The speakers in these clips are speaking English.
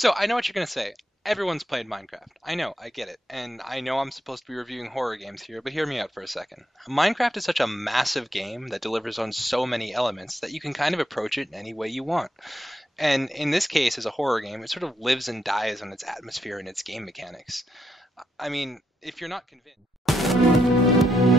So I know what you're gonna say. Everyone's played Minecraft. I know, I get it. And I know I'm supposed to be reviewing horror games here, but hear me out for a second. Minecraft is such a massive game that delivers on so many elements that you can kind of approach it in any way you want. And in this case, as a horror game, it sort of lives and dies on its atmosphere and its game mechanics. I mean, if you're not convinced.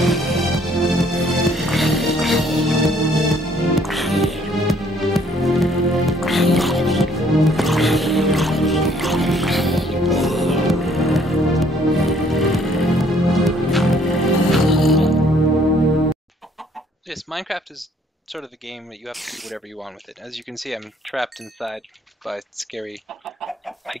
Yes, Minecraft is sort of a game that you have to do whatever you want with it. As you can see, I'm trapped inside by scary. I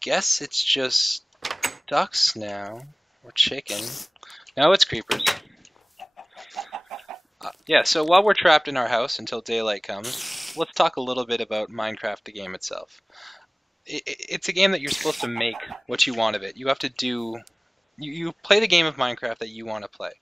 guess it's just ducks now, or chicken. No, it's creepers. Uh, yeah, so while we're trapped in our house until daylight comes, let's talk a little bit about Minecraft, the game itself. It, it, it's a game that you're supposed to make what you want of it. You have to do you, you play the game of Minecraft that you want to play.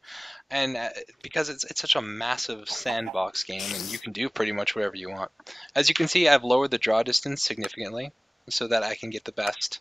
And uh, because it's, it's such a massive sandbox game, and you can do pretty much whatever you want. As you can see, I've lowered the draw distance significantly so that I can get the best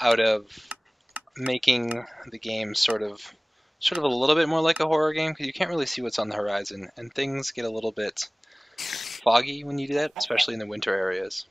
out of making the game sort of sort of a little bit more like a horror game because you can't really see what's on the horizon and things get a little bit foggy when you do that, especially in the winter areas.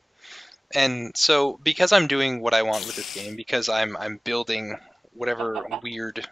And so because I'm doing what I want with this game, because I'm I'm building whatever weird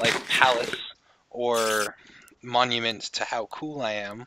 like palace or monument to how cool I am,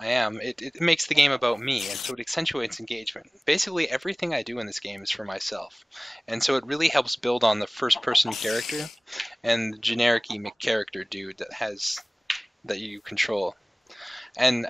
I am, it, it makes the game about me, and so it accentuates engagement. Basically, everything I do in this game is for myself, and so it really helps build on the first-person character and the generic character dude that has that you control. And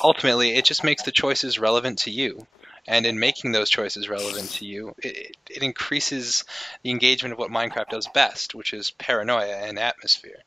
ultimately, it just makes the choices relevant to you. And in making those choices relevant to you, it, it increases the engagement of what Minecraft does best, which is paranoia and atmosphere.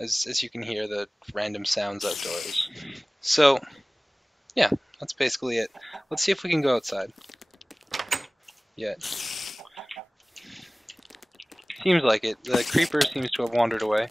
As, as you can hear the random sounds outdoors. So, yeah, that's basically it. Let's see if we can go outside. Yet. Seems like it. The creeper seems to have wandered away.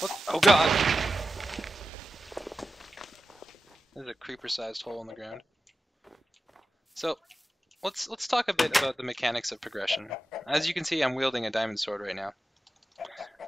What? Oh god! There's a creeper-sized hole in the ground. So, let's let's talk a bit about the mechanics of progression. As you can see, I'm wielding a diamond sword right now.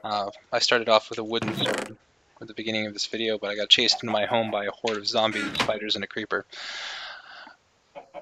Uh, I started off with a wooden sword at the beginning of this video, but I got chased into my home by a horde of zombies, spiders, and a creeper.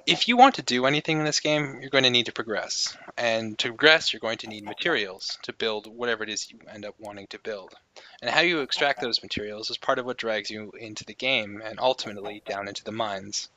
If you want to do anything in this game, you're going to need to progress. And to progress, you're going to need materials to build whatever it is you end up wanting to build. And how you extract those materials is part of what drags you into the game and ultimately down into the mines.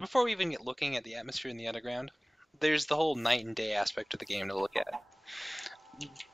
Before we even get looking at the atmosphere in the underground, there's the whole night and day aspect of the game to look at.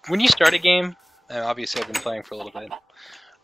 When you start a game, and obviously I've been playing for a little bit,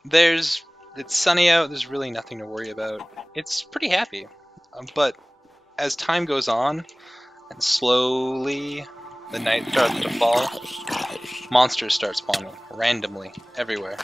there's it's sunny out, there's really nothing to worry about. It's pretty happy. Um, but as time goes on, and slowly the night starts to fall, monsters start spawning randomly everywhere.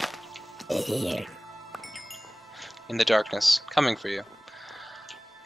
In the darkness, coming for you.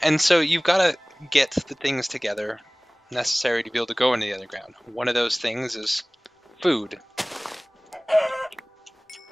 And so you've got to get the things together necessary to be able to go into the underground. One of those things is food.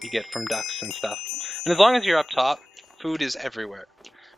You get from ducks and stuff. And as long as you're up top, food is everywhere.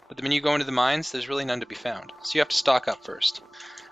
But when you go into the mines, there's really none to be found. So you have to stock up first.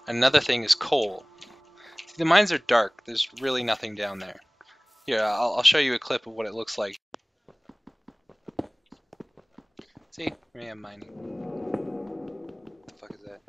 Another thing is coal. The mines are dark. There's really nothing down there. Here, I'll, I'll show you a clip of what it looks like. See? I am mining. What the fuck is that?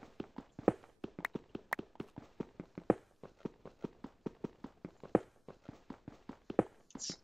It's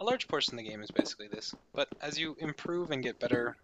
a large portion of the game is basically this. But as you improve and get better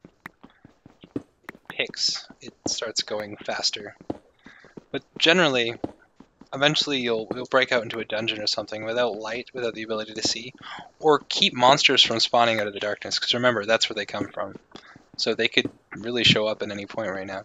picks, it starts going faster. But generally, eventually you'll you'll break out into a dungeon or something without light, without the ability to see, or keep monsters from spawning out of the darkness. Because remember, that's where they come from. So they could really show up at any point right now.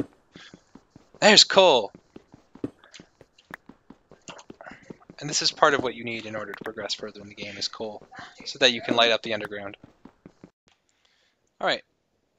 There's coal. And this is part of what you need in order to progress further in the game is coal, so that you can light up the underground. Alright,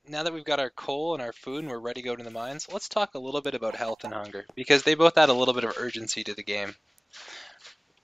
now that we've got our coal and our food and we're ready to go to the mines, let's talk a little bit about health and hunger, because they both add a little bit of urgency to the game.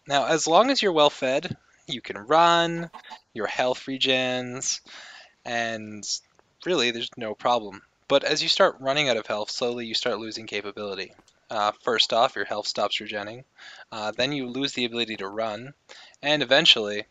Now, as long as you're well fed, you can run, your health regens, and really there's no problem. But as you start running out of health, slowly you start losing capability. Uh, first off, your health stops regenning. Uh, then you lose the ability to run, and eventually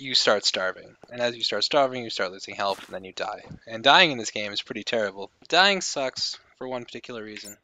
you start starving. And as you start starving, you start losing health, and then you die. And dying in this game is pretty terrible. Dying sucks for one particular reason,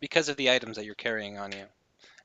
because of the items that you're carrying on you.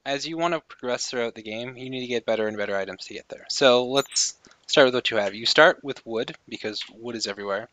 As you want to progress throughout the game, you need to get better and better items to get there. So let's start with what you have. You start with wood, because wood is everywhere,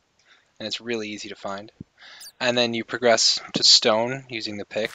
and it's really easy to find. And then you progress to stone using the pick,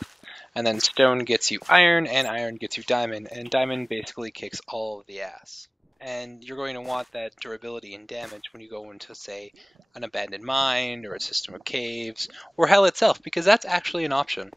and then stone gets you iron, and iron gets you diamond, and diamond basically kicks all of the ass and you're going to want that durability and damage when you go into, say, an abandoned mine or a system of caves or hell itself, because that's actually an option.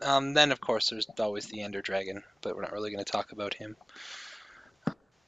Um, then, of course, there's always the Ender Dragon, but we're not really going to talk about him.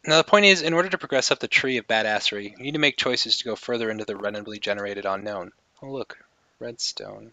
Now, the point is, in order to progress up the tree of badassery, you need to make choices to go further into the randomly generated unknown. Oh, look, redstone.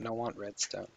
I don't want redstone.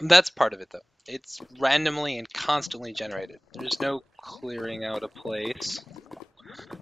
That's part of it, though. It's randomly and constantly generated. There's no clearing out a place.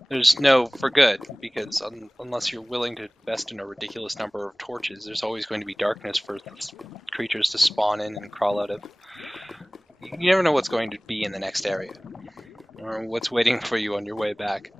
There's no for good, because un unless you're willing to invest in a ridiculous number of torches, there's always going to be darkness for creatures to spawn in and crawl out of. You never know what's going to be in the next area, or what's waiting for you on your way back,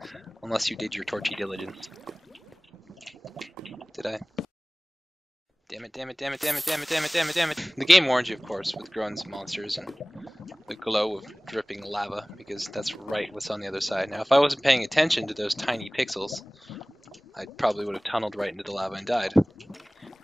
unless you did your torchy diligence. Did I? Damn it, damn it, damn it, damn it, damn it, damn it, damn it, damn it. The game warns you, of course, with grunts, monsters, and the glow of dripping lava, because that's right what's on the other side. Now, if I wasn't paying attention to those tiny pixels, I probably would have tunneled right into the lava and died.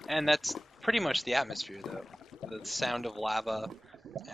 And that's pretty much the atmosphere, though. The sound of lava,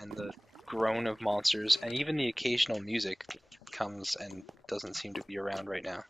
and the groan of monsters, and even the occasional music comes and doesn't seem to be around right now.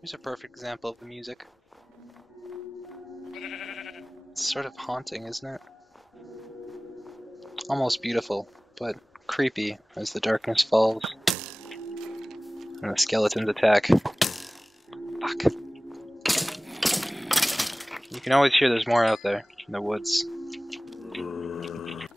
Here's a perfect example of the music. It's sort of haunting, isn't it? Almost beautiful, but creepy as the darkness falls. And the skeletons attack. Fuck. You can always hear there's more out there in the woods.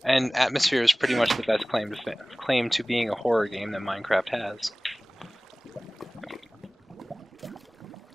And atmosphere is pretty much the best claim to claim to being a horror game that Minecraft has.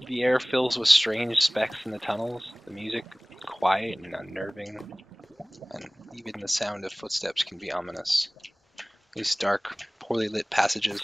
The air fills with strange specks in the tunnels. The music quiet and unnerving, and even the sound of footsteps can be ominous. These dark, poorly lit passages.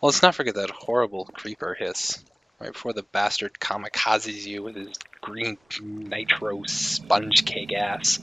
Well, let's not forget that horrible creeper hiss, right before the bastard kamikazes you with his green nitro sponge cake ass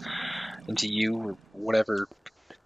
into you or whatever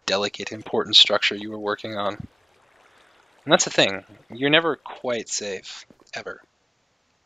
delicate, important structure you were working on. And that's the thing, you're never quite safe, ever.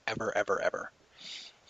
Ever, ever, ever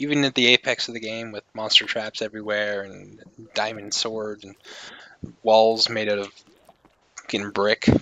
even at the apex of the game with monster traps everywhere and diamond swords and walls made out of fucking brick, you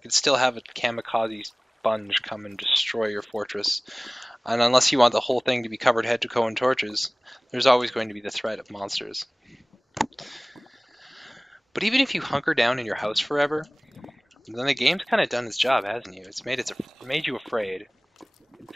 could still have a kamikaze sponge come and destroy your fortress. And unless you want the whole thing to be covered head to toe in torches, there's always going to be the threat of monsters. But even if you hunker down in your house forever, then the game's kind of done its job, hasn't you? It's made its made you afraid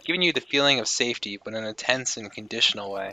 giving you the feeling of safety, but in a tense and conditional way.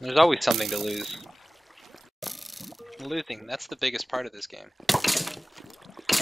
There's always something to lose. Losing, that's the biggest part of this game.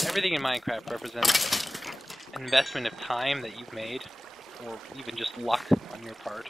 Everything in Minecraft represents an investment of time that you've made, or even just luck on your part.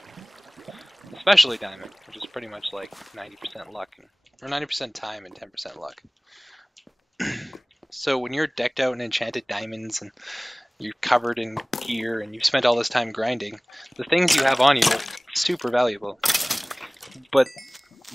Especially Diamond, which is pretty much like 90% luck, or 90% time and 10% luck. so when you're decked out in enchanted diamonds and you're covered in gear and you've spent all this time grinding, the things you have on you are super valuable. But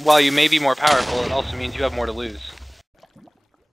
while you may be more powerful, it also means you have more to lose.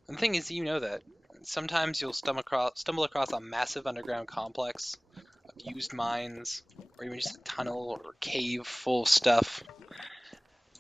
And the thing is, you know that. Sometimes you'll stumble across, stumble across a massive underground complex of used mines, or even just a tunnel or cave full of stuff.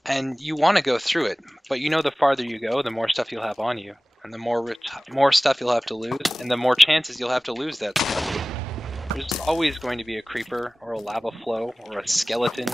And you want to go through it, but you know the farther you go, the more stuff you'll have on you, and the more more stuff you'll have to lose, and the more chances you'll have to lose that stuff. There's always going to be a creeper or a lava flow or a skeleton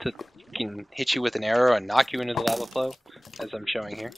to can hit you with an arrow and knock you into the lava flow, as I'm showing here.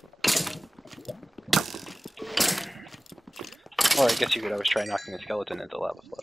Or I guess you could always try knocking a skeleton into the lava flow.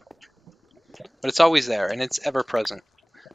But it's always there, and it's ever present.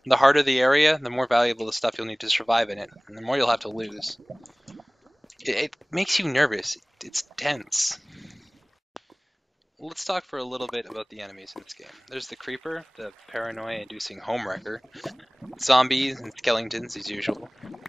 The harder the area, the more valuable the stuff you'll need to survive in it, and the more you'll have to lose. It, it makes you nervous. It's dense. Let's talk for a little bit about the enemies in this game. There's the Creeper, the paranoia-inducing homewrecker, zombies and skeletons as usual.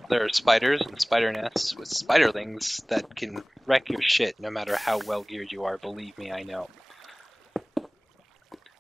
There are spiders and spider nests with spiderlings that can wreck your shit no matter how well geared you are, believe me, I know.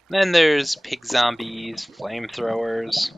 Then there's pig zombies, flamethrowers,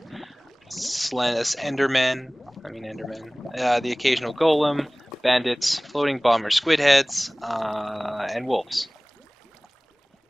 Slenus Endermen, I mean Endermen, uh, the occasional golem, bandits, floating bomber squid heads, uh, and wolves.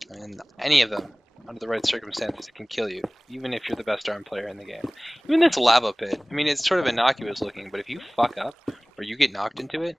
And any of them, under the right circumstances, can kill you, even if you're the best arm player in the game. Even this lava pit, I mean, it's sort of innocuous looking, but if you fuck up, or you get knocked into it,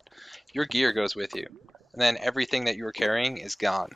your gear goes with you. And then everything that you were carrying is gone.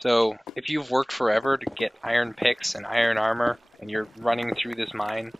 So if you've worked forever to get iron picks and iron armor, and you're running through this mine,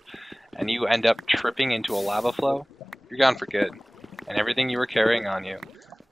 and you end up tripping into a lava flow, you're gone for good, and everything you were carrying on you.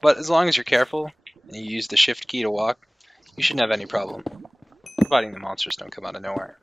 But as long as you're careful, and you use the shift key to walk, you shouldn't have any problem, providing the monsters don't come out of nowhere.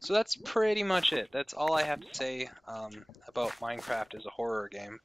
So that's pretty much it. That's all I have to say um, about Minecraft as a horror game.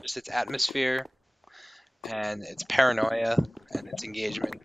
Just its atmosphere, and its paranoia and its engagement.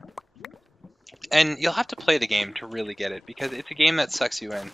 And you'll have to play the game to really get it because it's a game that sucks you in,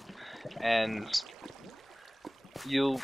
and you'll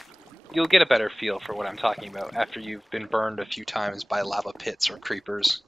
you'll get a better feel for what I'm talking about after you've been burned a few times by lava pits or creepers,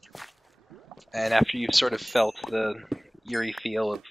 and after you've sort of felt the eerie feel of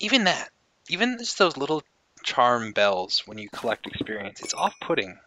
even that, even just those little charm bells when you collect experience. It's off-putting,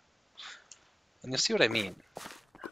and you'll see what I mean.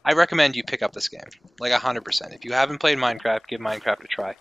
I recommend you pick up this game, like 100%. If you haven't played Minecraft, give Minecraft a try.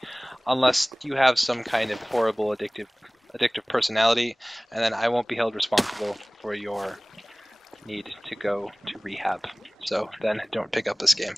Unless you have some kind of horrible addictive addictive personality, and then I won't be held responsible for your need to go to rehab. So then don't pick up this game.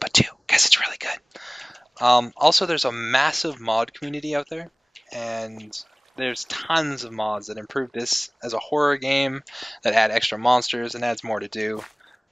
But do, because it's really good. Um, also, there's a massive mod community out there, and there's tons of mods that improve this as a horror game, that add extra monsters, and adds more to do.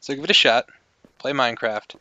So give it a shot play Minecraft,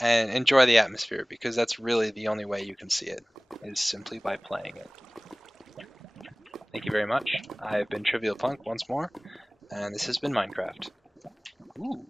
and enjoy the atmosphere because that's really the only way you can see it, is simply by playing it. Thank you very much. I've been Trivial Punk once more, and this has been Minecraft. Ooh.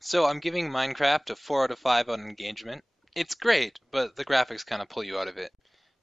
So I'm giving Minecraft a 4 out of 5 on engagement. It's great, but the graphics kind of pull you out of it.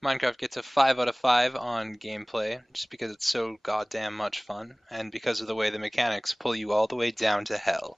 Minecraft gets a 5 out of 5 on gameplay, just because it's so goddamn much fun, and because of the way the mechanics pull you all the way down to hell.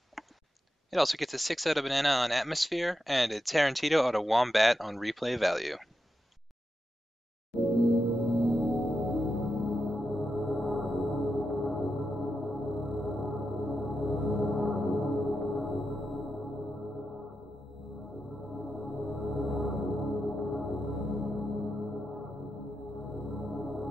It also gets a 6 out of banana on atmosphere, and a Tarantino out of wombat on replay value.